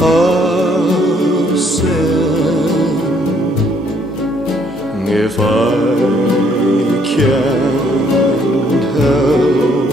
a sin if I can't help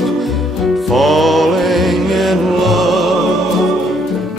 falling in love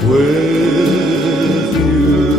with you?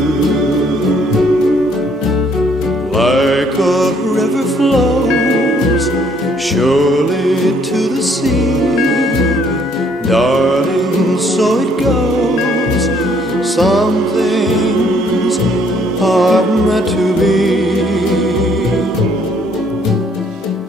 Like a river flows surely to the sea, so it goes. Some things are meant to be.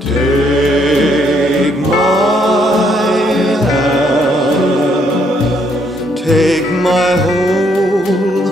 Take my hand, take my whole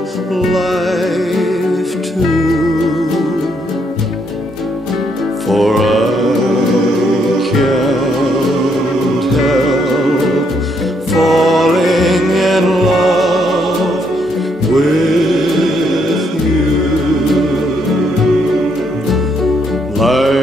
life too. For